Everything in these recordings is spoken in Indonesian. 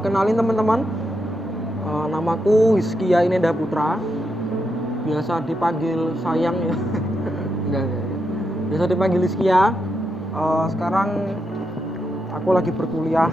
Kenalin teman-teman. Uh, namaku Hiskia Inenda Putra. Biasa dipanggil sayang ya. Biasa dipanggil Hiskia. Uh, sekarang aku lagi berkuliah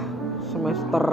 semester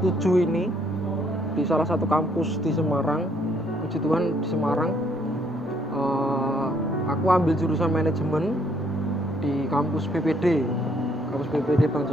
7 ini di salah satu kampus di Semarang. Puji Tuhan di Semarang. Uh, aku ambil jurusan manajemen di kampus PPD kampus PPD Bang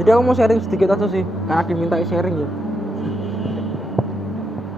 jadi aku mau sharing sedikit aja sih karena diminta sharing ya.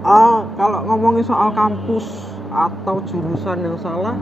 Uh, kalau ngomongin soal kampus atau jurusan yang salah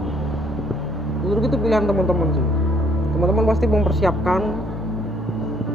menurut itu pilihan teman-teman sih. Teman-teman pasti mempersiapkan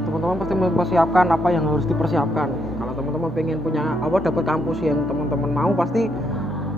teman-teman pasti mempersiapkan apa yang harus dipersiapkan. Kalau teman-teman pengen punya apa dapat kampus yang teman-teman mau pasti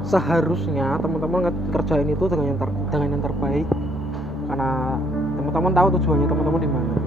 seharusnya teman-teman kerjain itu dengan yang ter, dengan yang terbaik. Karena teman-teman tahu tujuannya teman-teman di mana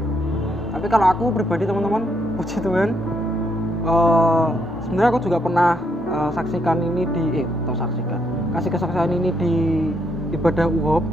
tapi kalau aku pribadi teman-teman puji Tuhan uh, sebenarnya aku juga pernah uh, saksikan ini di eh atau saksikan kasih kesaksian ini di ibadah UHOP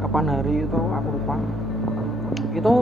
kapan hari itu aku lupa. Itu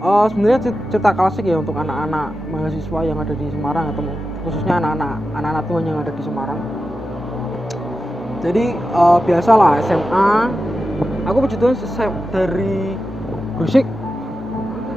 uh, sebenarnya cerita klasik ya untuk anak-anak mahasiswa yang ada di Semarang atau khususnya anak-anak anak-anak Tuhan yang ada di Semarang. Jadi uh, biasalah SMA aku puji Tuhan dari Gresik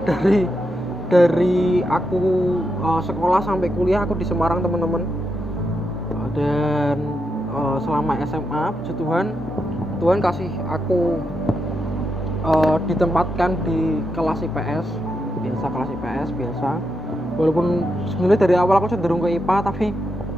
dari dari aku uh, sekolah sampai kuliah aku di Semarang teman-teman. Uh, dan uh, selama SMA puji Tuhan Tuhan kasih aku uh, ditempatkan di kelas IPS biasa kelas IPS biasa. Walaupun sebenarnya dari awal aku cenderung ke IPA tapi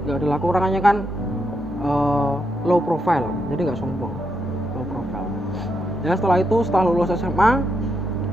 nggak ada kurangannya kan uh, low profile. Jadi nggak sombong low profile. Ya setelah itu setelah lulus SMA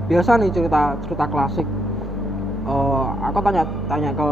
biasa nih cerita cerita klasik. Uh, aku tanya tanya ke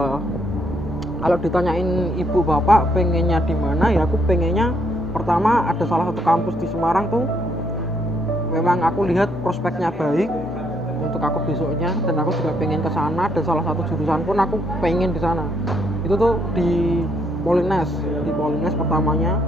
kalau ditanyain ibu bapak pengennya di mana ya aku pengennya pertama ada salah satu kampus di Semarang tuh. Memang aku lihat prospeknya baik untuk aku besoknya dan aku juga pengen ke sana dan salah satu jurusan pun aku pengen di sana. Itu tuh di Polines di Polines pertamanya.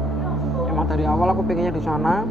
Emang dari awal aku pengennya di sana.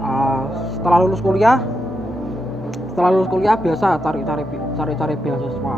Uh, setelah lulus kuliah setelah lulus kuliah biasa cari-cari cari-cari beasiswa.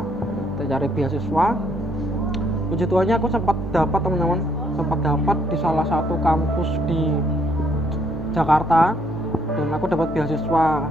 Cari beasiswa puji tuanya aku sempat dapat teman-teman sempat dapat di salah satu kampus di Jakarta. Dan aku dapat beasiswa.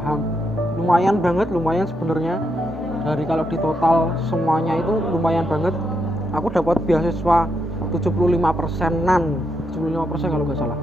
Lumayan banget lumayan sebenarnya. Dari kalau di total semuanya itu lumayan banget. Aku dapat beasiswa 75 persenan. 75 persen kalau nggak salah.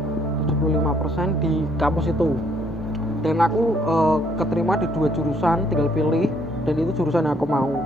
75 persen di kampus itu dan aku e, keterima di dua jurusan tinggal pilih dan itu jurusan yang aku mau.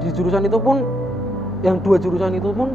Di jurusan itu pun yang dua jurusan itu pun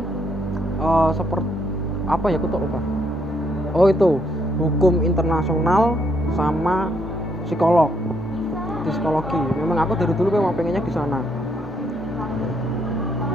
e, seperti apa ya aku tak lupa. Oh itu hukum internasional sama psikolog. Psikologi. Memang aku dari dulu memang pengennya di sana.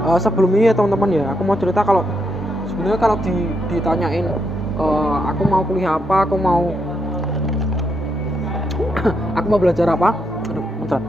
Uh, sebelumnya ya teman-teman ya aku mau cerita kalau sebenarnya kalau di, ditanyain uh, aku mau kuliah apa aku mau aku mau belajar apa? Aduh bentar.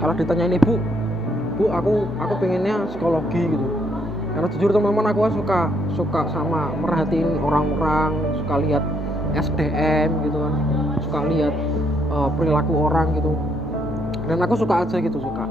Kalau ditanyain ibu bu aku aku pengennya psikologi gitu. Karena jujur teman-teman aku suka suka sama merhatiin orang-orang suka lihat SDM gitu kan. Suka lihat uh, perilaku orang gitu. Dan aku suka aja gitu suka.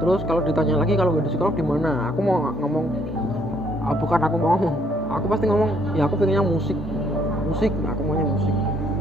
Terus kalau ditanya lagi kalau nggak di psikolog di mana? Aku mau ngomong ah, bukan aku mau ngomong. Aku pasti ngomong ya aku pengennya musik. Musik aku maunya musik.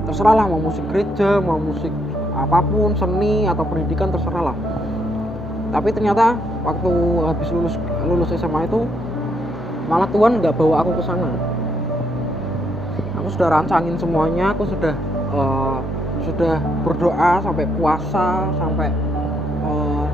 Terserah lah mau musik gereja mau musik apa pun seni atau pendidikan terserah lah. Tapi ternyata waktu habis lulus lulus SMA itu malah Tuhan nggak bawa aku ke sana. Aku sudah rancangin semuanya aku sudah uh, sudah berdoa sampai puasa sampai uh,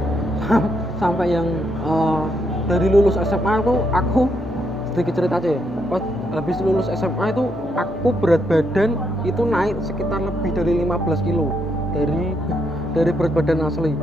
sampai yang uh, dari lulus SMA itu aku sedikit cerita aja ya. Pas habis lulus SMA itu aku berat badan itu naik sekitar lebih dari 15 kilo dari dari berat badan asli.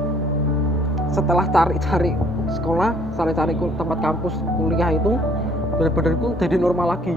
Setelah cari-cari sekolah cari-cari tempat kampus kuliah itu berat badanku jadi normal lagi.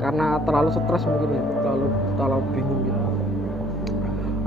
Karena terlalu stres mungkin ya terlalu terlalu bingung gitu.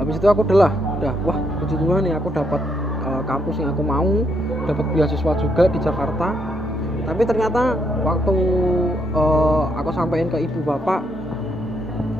Habis itu aku udah udah wah puji Tuhan nih aku dapat uh, kampus yang aku mau dapat beasiswa juga di Jakarta. Tapi ternyata waktu uh, aku sampaikan ke ibu bapak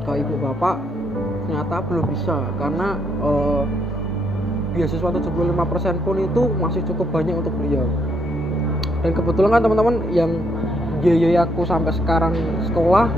ke ibu bapak ternyata belum bisa karena uh, beasiswa 75% pun itu masih cukup banyak untuk beliau. Dan kebetulan kan teman-teman yang biayai aku sampai sekarang sekolah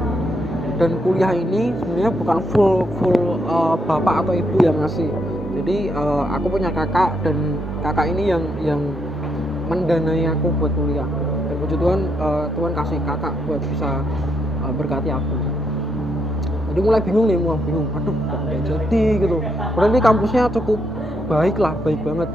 dan kuliah ini sebenarnya bukan full full uh, bapak atau ibu yang ngasih. Jadi uh, aku punya kakak dan kakak ini yang yang mendanai aku buat kuliah. Dan puji Tuhan uh, Tuhan kasih kakak buat bisa uh, berkati aku jadi mulai bingung nih mulai bingung. Aduh gak jadi gitu. Padahal ini kampusnya cukup baik lah baik banget.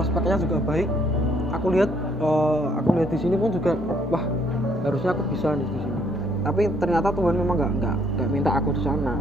Prospeknya juga baik. Aku lihat uh, aku lihat di sini pun juga wah harusnya aku bisa nih di sini. Tapi ternyata Tuhan memang nggak nggak nggak minta aku di sana.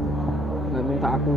Nggak minta aku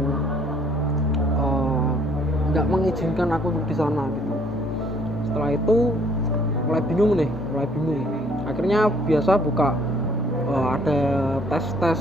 nggak uh, mengizinkan aku untuk di sana gitu. Setelah itu mulai bingung nih mulai bingung. Akhirnya biasa buka uh, ada tes tes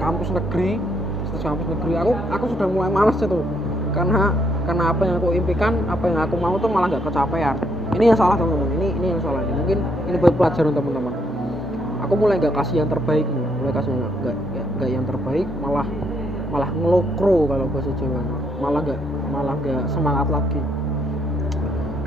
kampus negeri tes kampus negeri aku aku sudah mulai malas itu. Karena karena apa yang aku impikan apa yang aku mau tuh malah nggak kecapean. Ini yang salah teman-teman. Ini ini yang salah. Mungkin ini buat pelajaran teman-teman. Aku mulai nggak kasih yang terbaik nih mulai kasih nggak nggak yang terbaik malah malah ngelokro kalau bahasa Jawa. Malah nggak malah nggak semangat lagi.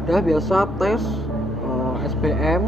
Udah biasa tes uh, eh, SBM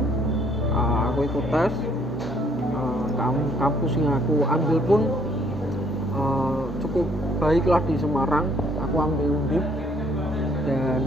uh, eh, aku ikut tes kampus yang aku ambil pun uh, cukup baiklah di Semarang. Aku ambil undip. Dan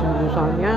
jurusannya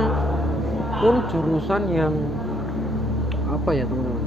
pun jurusan yang apa ya teman-teman?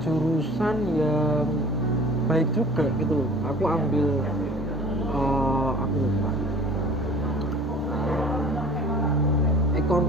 Jurusan yang baik juga gitu loh. Aku ambil uh, aku lupa. Ekon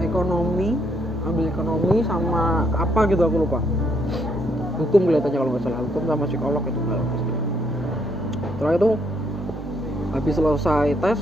ekonomi ambil ekonomi sama apa gitu aku lupa hukum kelihatannya kalau nggak salah. Hukum sama psikolog itu kalau setelah itu habis selesai tes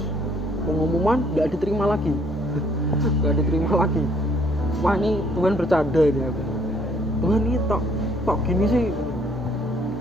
pengumuman nggak diterima lagi. Gak diterima lagi. Wah ini Tuhan bercanda ini aku. Tuhan ini tok tok gini sih.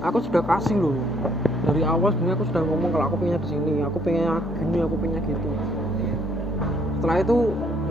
Aku sudah kasih loh. Dari awal sebenarnya aku sudah ngomong kalau aku pengen di sini aku pengen gini aku pengen gitu. Setelah itu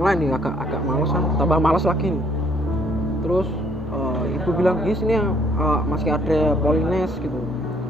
mulai nih agak agak males kan tambah males lagi nih. Terus uh, ibu bilang di sini uh, masih ada polines gitu.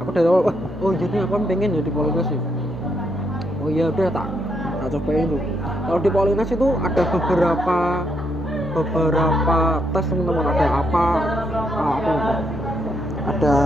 Aku dari awal oh jadi apa pengen jadi polines sih oh iya udah tak tak cobain tuh. Kalau di Polinas itu ada beberapa beberapa tes teman-teman. Ada apa ah, apa ada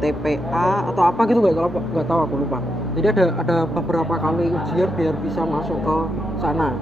TPA atau apa gitu nggak kalau nggak tahu aku lupa. Jadi ada ada beberapa kali ujian biar bisa masuk ke sana.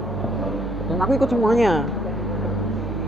Dan aku ikut semuanya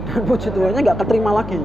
dan puji Tuhannya nggak keterima lagi.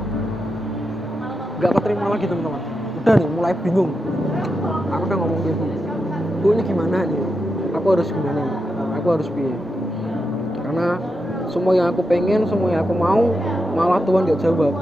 Nggak keterima lagi teman-teman. Udah nih mulai bingung. Aku udah ngomong gitu. Bu ini gimana nih aku harus gimana aku harus pilih karena semua yang aku pengen semua yang aku mau malah Tuhan gak jawab.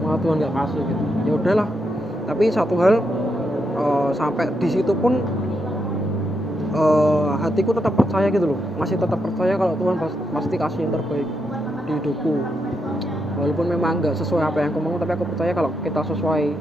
Malah Tuhan gak kasih gitu. Ya udahlah. Tapi satu hal uh, sampai di situ pun uh, hatiku tetap percaya gitu loh. Masih tetap percaya kalau Tuhan pasti kasih yang terbaik di hidupku walaupun memang nggak sesuai apa yang aku mau tapi aku percaya kalau kita sesuai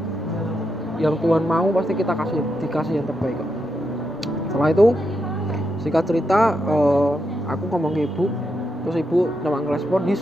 yang Tuhan mau pasti kita kasih dikasih yang terbaik kok. Setelah itu singkat cerita uh, aku ngomong ke ibu terus ibu nama ngerespon dis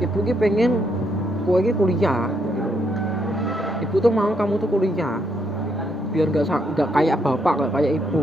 ibu ki pengen kue ki kuliah. Ibu tuh mau kamu tuh kuliah biar nggak nggak kayak bapak nggak kayak ibu.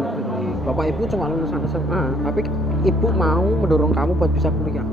Bapak ibu cuma lulusan SMA tapi ibu mau mendorong kamu buat bisa kuliah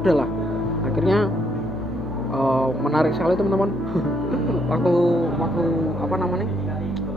udahlah. Akhirnya uh, menarik sekali teman-teman. Waktu waktu apa namanya?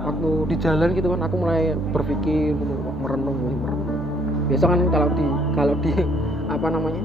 Waktu di jalan gitu kan aku mulai berpikir gitu, merenung merenung. Biasa kan kalau di kalau di apa namanya?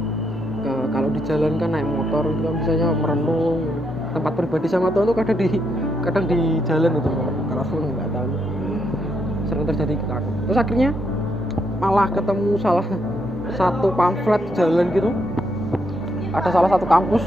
Ke, kalau di jalan kan naik motor itu kan biasanya merenung. Tempat pribadi sama tuh kadang di kadang di jalan itu kalau aku nggak tahu. Sering terjadi ke aku. Terus akhirnya malah ketemu salah satu pamflet jalan gitu ada salah satu kampus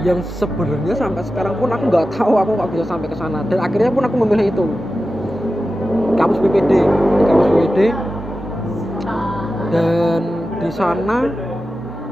yang sebenarnya sampai sekarang pun aku nggak tahu aku nggak bisa sampai ke sana. Dan akhirnya pun aku memilih itu. Kampus BPD di kampus BPD dan di sana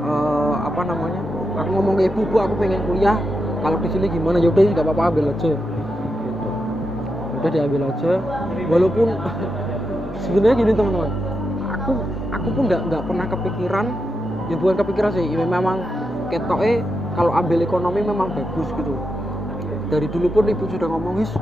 uh, apa namanya aku ngomong ke ibu bu aku pengen kuliah. Kalau di sini gimana? Yaudah nggak apa-apa ambil aja. Gitu. Udah diambil aja. Walaupun sebenarnya gini teman-teman. Aku aku pun nggak nggak pernah kepikiran ya bukan kepikiran sih ya memang ketoknya kalau ambil ekonomi memang bagus gitu. Dari dulu pun ibu sudah ngomong wis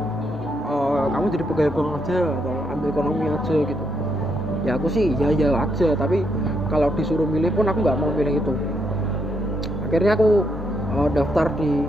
uh, kamu kamu jadi pegawai bank aja atau ambil ekonomi aja gitu. Ya aku sih ya ya aja tapi kalau disuruh milih pun aku nggak mau milih itu. Akhirnya aku uh, daftar di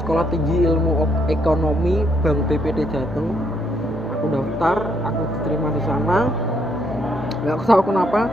sekolah tinggi ilmu ekonomi Bank BPD Jateng. Aku daftar aku diterima di sana. Nggak tahu kenapa.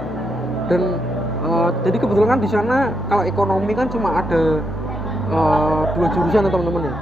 Dan uh, jadi kebetulan kan di sana kalau ekonomi kan cuma ada uh, dua jurusan teman-teman ya.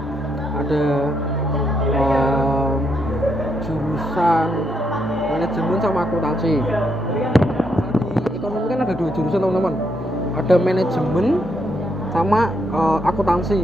Ada uh, jurusan manajemen sama akuntansi. Ekonomi kan ada dua jurusan teman-teman. Ada manajemen sama uh, akuntansi.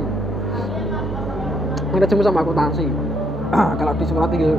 Manajemen sama akuntansi. Kalau di sekolah tinggi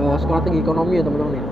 uh, sekolah tinggi ekonomi ya teman-teman ya.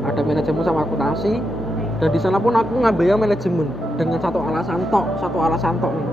Ada manajemen sama akuntansi dan di sana pun aku ngambilnya manajemen dengan satu alasan tok satu alasan tok nih.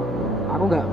Aku nggak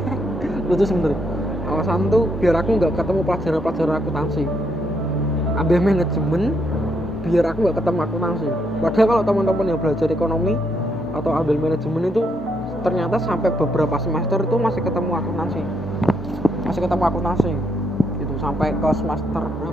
lucu sebenernya alasan tuh biar aku nggak ketemu pelajaran-pelajaran akuntansi ambil manajemen biar aku nggak ketemu akuntansi padahal kalau teman-teman yang belajar ekonomi atau ambil manajemen itu ternyata sampai beberapa semester itu masih ketemu akuntansi masih ketemu akuntansi itu sampai ke semester ya?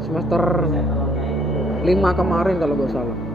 semester 5 kemarin kalau nggak salah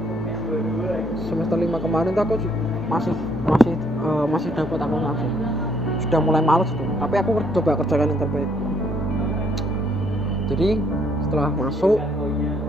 semester 5 kemarin tuh aku masih masih uh, masih dapat akuntansi sudah mulai males itu. Tapi aku coba kerjakan yang terbaik. Jadi setelah masuk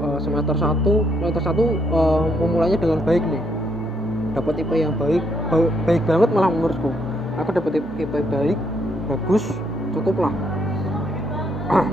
uh, semester 1 semester 1 uh, memulainya dengan baik nih. Dapat IP yang baik baik, baik banget malah menurutku. Aku dapat IP baik bagus cukup lah.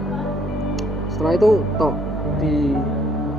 Setelah itu toh di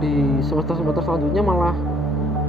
di semester semester selanjutnya malah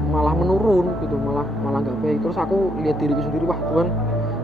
malah menurun gitu malah malah nggak baik. Terus aku lihat diriku sendiri wah Tuhan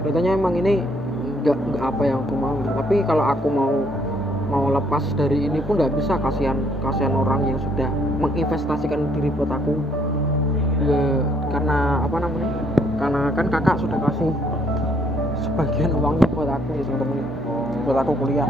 kelihatannya emang ini nggak nggak apa yang aku mau. Tapi kalau aku mau mau lepas dari ini pun nggak bisa kasihan kasihan orang yang sudah menginvestasikan diri buat aku. Ya karena apa namanya karena kan kakak sudah kasih sebagian uangnya buat aku ya teman buat aku kuliah.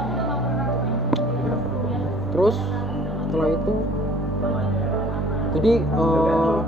Terus setelah itu jadi uh,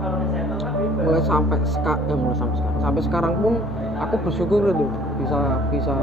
mulai sampai sekarang ya mulai sampai sekarang. Sampai sekarang pun aku bersyukur gitu bisa bisa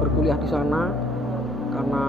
berkuliah di sana. Karena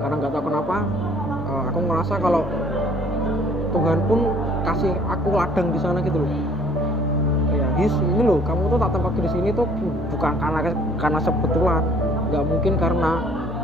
karena nggak tahu kenapa uh, aku ngerasa kalau Tuhan pun kasih aku ladang di sana gitu loh. Ya his ini loh kamu tuh tak tempat di sini tuh bukan karena karena sebetulnya nggak mungkin karena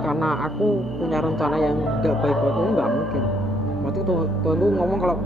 karena aku punya rencana yang nggak baik buatmu nggak mungkin. Waktu itu tuh ngomong kalau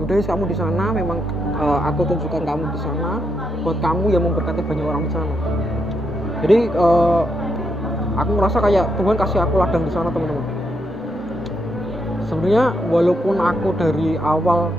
udah kamu di sana. Memang uh, aku tunjukkan kamu di sana. Buat kamu yang memberkati banyak orang di sana. Jadi uh, aku merasa kayak Tuhan kasih aku ladang di sana teman-teman. Sebenarnya walaupun aku dari awal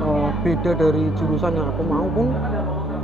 uh, beda dari jurusan yang aku mau pun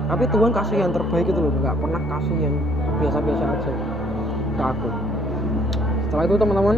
tapi Tuhan kasih yang terbaik itu loh. Nggak pernah kasih yang biasa-biasa aja ke aku. Setelah itu teman-teman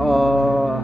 uh,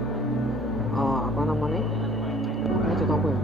cerita apa ya?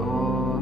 Uh,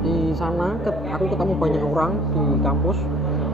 di sana aku ketemu banyak orang di kampus.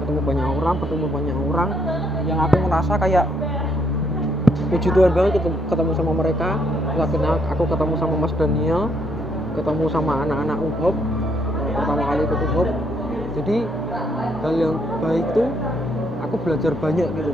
Ketemu banyak orang ketemu banyak orang. Yang aku merasa kayak puji Tuhan banget ketemu, sama mereka. Akhirnya aku ketemu sama Mas Daniel ketemu sama anak-anak UHOP pertama kali ikut UHOP jadi hal yang baik tuh aku belajar banyak gitu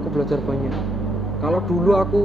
aku belajar banyak. Kalau dulu aku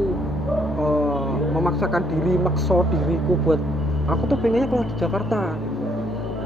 uh, memaksakan diri makso diriku buat aku tuh pengennya kalau di Jakarta.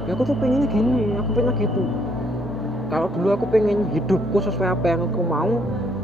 Ya aku tuh pengennya gini aku pengen gitu. Kalau dulu aku pengen hidupku sesuai apa yang aku mau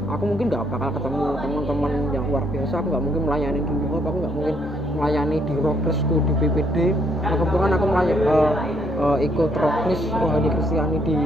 aku mungkin nggak bakal ketemu teman-teman yang luar biasa. Aku nggak mungkin melayani di Luhut aku nggak mungkin melayani di Rokresku di BPD nah, kebetulan aku melayani uh, uh, eh, ikut Roknis Rohani Kristiani di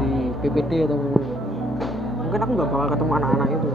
di BPD atau mungkin aku nggak bakal ketemu anak-anak itu.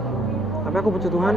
Tapi aku puji Tuhan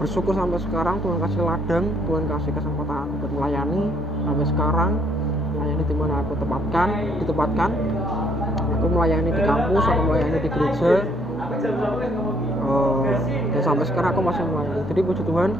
bersyukur sampai sekarang Tuhan kasih ladang Tuhan kasih kesempatan buat melayani sampai sekarang. Melayani di mana aku tempatkan ditempatkan. Aku melayani di kampus aku melayani di gereja. Uh, dan sampai sekarang aku masih melayani. Jadi puji Tuhan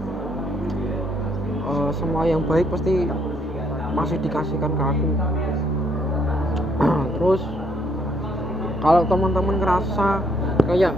uh, semua yang baik pasti masih dikasihkan ke aku. Terus kalau teman-teman ngerasa kayak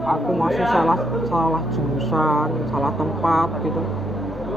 aku masih salah salah jurusan salah tempat gitu.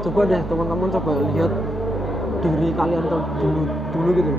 Coba deh teman-teman coba lihat diri kalian dulu dulu gitu.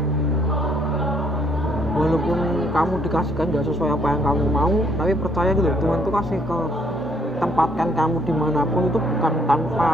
Walaupun kamu dikasihkan gak sesuai apa yang kamu mau tapi percaya gitu Tuhan tuh kasih ke tempatkan kamu di mana pun itu bukan tanpa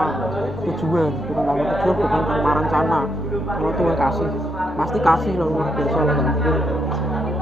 tujuan bukan tanpa tujuan bukan tanpa rencana. Kalau Tuhan kasih pasti kasih loh luar biasa loh nggak mungkin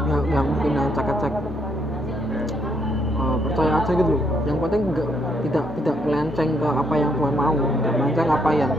nggak mungkin cek-cek percaya aja gitu loh. Yang penting enggak tidak tidak melenceng ke apa yang Tuhan mau. Tidak melenceng apa yang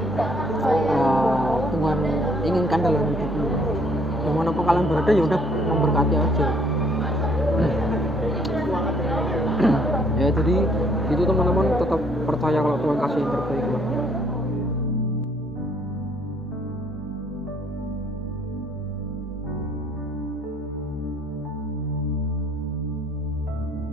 uh, Tuhan inginkan dalam hidupmu di mana pun kalian berada ya udah memberkati aja. Ya jadi itu teman-teman tetap percaya kalau Tuhan kasih yang terbaik lah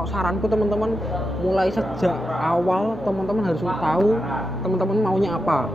kalau saranku teman-teman mulai sejak awal teman-teman harus tahu teman-teman maunya apa.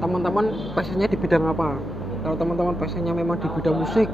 Teman-teman passionnya di bidang apa. Kalau teman-teman passionnya memang di bidang musik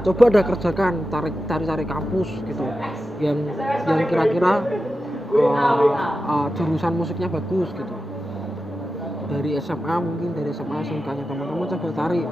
coba ada kerjakan cari cari cari kampus gitu. Yang yang kira-kira uh, uh, jurusan musiknya bagus gitu. Dari SMA mungkin dari SMA SMK nya teman-teman coba cari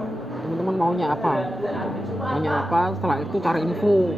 teman-teman maunya apa. Maunya apa setelah itu cari info.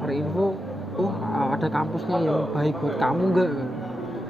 Cari info oh uh, ada kampusnya yang baik buat kamu enggak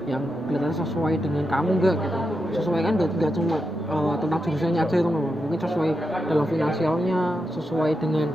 yang kelihatannya sesuai dengan kamu enggak sesuai kan nggak cuma uh, tentang jurusannya aja itu mungkin sesuai dalam finansialnya sesuai dengan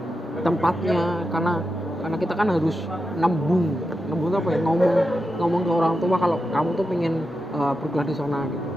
tempatnya. Karena karena kita kan harus nembung. Nembung apa ya? Ngomong ngomong ke orang tua kalau kamu tuh pengen uh, berkuliah di sana gitu.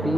Jadi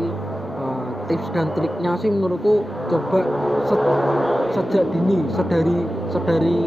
uh, tips dan triknya sih menurutku coba se sejak dini sedari sedari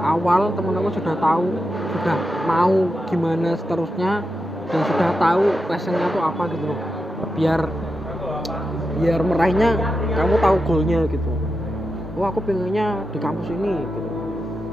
awal teman-teman sudah tahu sudah mau gimana seterusnya dan sudah tahu passionnya tuh apa gitu loh. Biar biar meraihnya kamu tahu goalnya gitu. Oh aku pengennya di kampus ini gitu.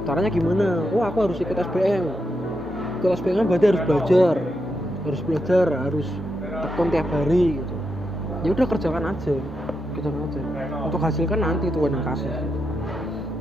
caranya gimana? Oh aku harus ikut SBM ikut SBM berarti harus belajar. Harus belajar harus tekun tiap hari gitu. Ya udah kerjakan aja. Kerjakan aja. Untuk hasilkan nanti Tuhan yang kasih.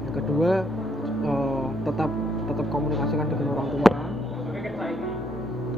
Yang kedua uh, tetap tetap komunikasikan dengan orang tua.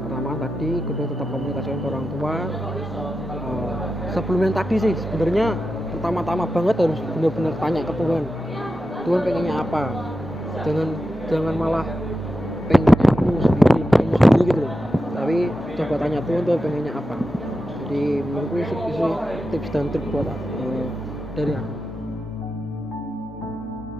Pertama tadi kedua tetap komunikasikan ke orang tua. Uh, sebelum tadi sih sebenarnya pertama-tama banget harus benar-benar tanya ke Tuhan. Tuhan pengennya apa? Jangan jangan malah pengen kamu sendiri kamu sendiri gitu tapi coba tanya Tuhan Tuhan pengennya apa? Jadi menurutku itu tips dan trik buat uh, dari aku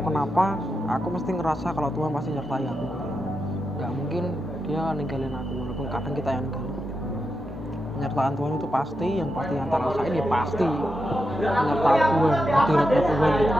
tahu kenapa aku mesti ngerasa kalau Tuhan pasti nyertai aku. Nggak mungkin dia ninggalin aku walaupun kadang kita yang ninggalin. Penyertaan Tuhan itu pasti yang pasti yang tak rasain ya pasti penyertaan Tuhan hadiratnya Tuhan gitu.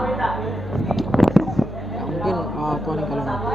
Nggak mungkin uh, Tuhan ninggalin aku.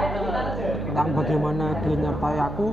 Tentang bagaimana dia nyertai aku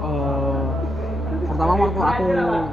uh, pertama waktu aku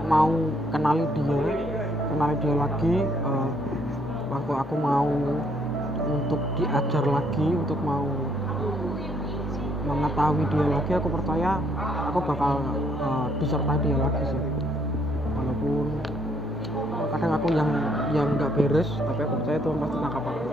mau kenali dia kenali dia lagi uh, waktu aku mau untuk diajar lagi untuk mau mengetahui dia lagi aku percaya aku bakal uh, disertai dia lagi sih. Walaupun kadang aku yang yang nggak beres tapi aku percaya Tuhan pasti tangkap aku.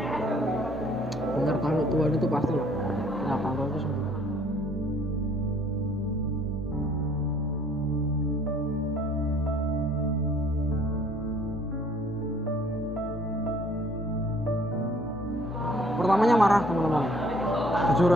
Penyertaan Tuhan itu pasti lah. Penyertaan Tuhan itu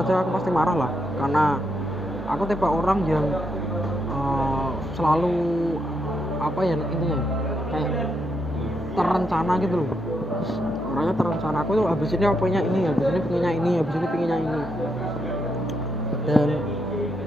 aja aku pasti marah lah karena aku tipe orang yang uh, selalu apa ya intinya kayak terencana gitu loh. Orangnya terencana aku tuh habis ini apanya ini habis ini pengennya ini habis ini pengennya ini. Dan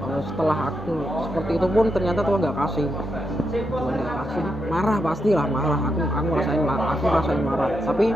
uh, setelah aku seperti itu pun ternyata Tuhan nggak kasih. Nggak kasih. Marah pasti lah marah. Aku aku rasain aku rasain marah. Tapi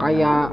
kayak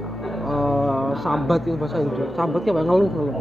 uh, sambat itu bahasa itu sambat kayak ngeluh ngeluh.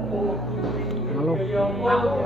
Ngeluh.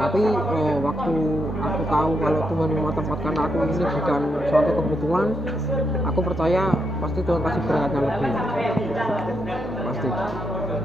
Tapi uh, waktu aku tahu kalau Tuhan memang tempatkan aku ini bukan suatu kebetulan aku percaya pasti Tuhan kasih berkatnya lebih. Pasti.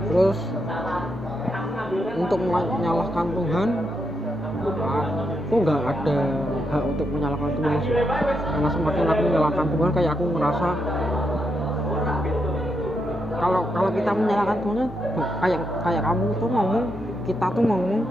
Terus untuk menyalahkan Tuhan aku nggak ada hak untuk menyalahkan Tuhan. Karena semakin aku menyalahkan Tuhan kayak aku ngerasa kalau kalau kita menyalahkan Tuhan kayak kayak kamu tuh ngomong kita tuh ngomong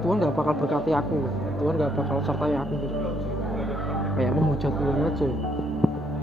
Tuhan nggak bakal berkati aku Tuhan nggak bakal sertai aku gitu. Kayak menghujat Tuhan aja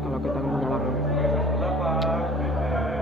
kalau kita menyalahkan.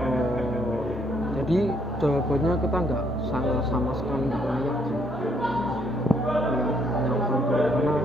Oh, jadi jawabannya kita nggak sama sama sekali nggak layak sih Ya, Tuhan. karena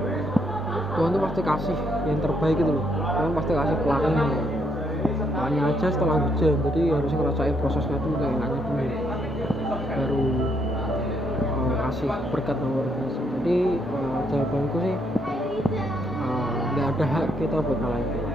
Tuhan tuh pasti kasih yang terbaik gitu loh. Tuhan pasti kasih pelangi hanya aja setelah hujan jadi harus ngerasain prosesnya tuh kayak enaknya dulu baru uh, kasih berkat biasa jadi uh, jawabanku sih uh, nggak ada hak kita buat ngalahin Tuhan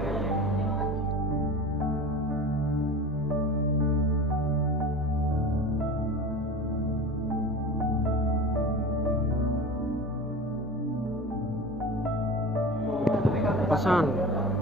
pesan.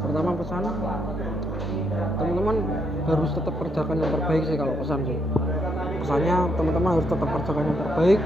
Pertama pesan teman-teman harus tetap kerjakan yang terbaik sih kalau pesan sih. Pesannya teman-teman harus tetap kerjakan yang terbaik.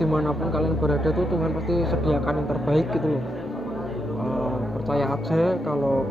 Di mana pun kalian berada tuh Tuhan pasti sediakan yang terbaik gitu loh. Eh, percaya aja kalau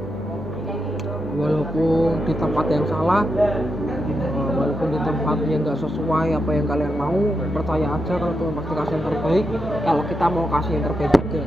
walaupun di tempat yang salah eh, walaupun di tempat yang nggak sesuai apa yang kalian mau percaya aja kalau Tuhan pasti kasih yang terbaik. Kalau kita mau kasih yang terbaik juga.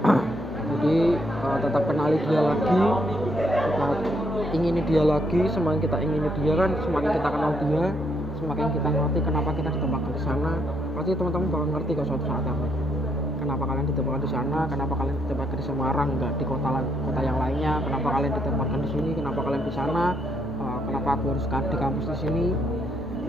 Jadi uh, tetap kenali dia lagi ingini dia lagi semakin kita ingini dia kan semakin kita kenal dia semakin kita ngerti kenapa kita ditempatkan di sana. Pasti teman-teman bakal ngerti kalau suatu saat nanti kenapa kalian ditempatkan di sana kenapa kalian ditempatkan di Semarang nggak di kota kota yang lainnya kenapa kalian ditempatkan di sini kenapa kalian di sana Uh, kenapa aku harus di kampus di sini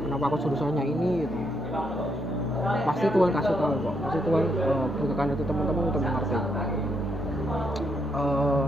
kenapa aku jurusannya ini gitu. Pasti Tuhan kasih tahu kok pasti Tuhan uh, itu teman-teman untuk mengerti. Eh, malah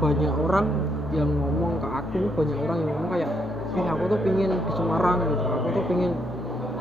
banyak orang yang ngomong ke aku banyak orang yang ngomong kayak eh aku tuh pingin di Semarang gitu aku tuh pingin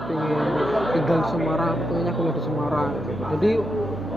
pingin tinggal di Semarang aku pengennya kuliah di Semarang. Jadi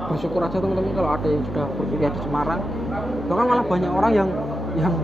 bersyukur aja teman-teman kalau ada yang sudah berkuliah di Semarang. Bahkan malah banyak orang yang yang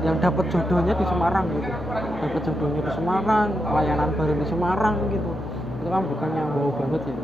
yang dapat jodohnya di Semarang gitu. Dapat jodohnya di Semarang layanan baru di Semarang gitu. Itu kan bukannya wow banget ya.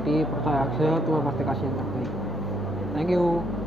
Jadi percaya aja Tuhan pasti kasih yang terbaik. Thank you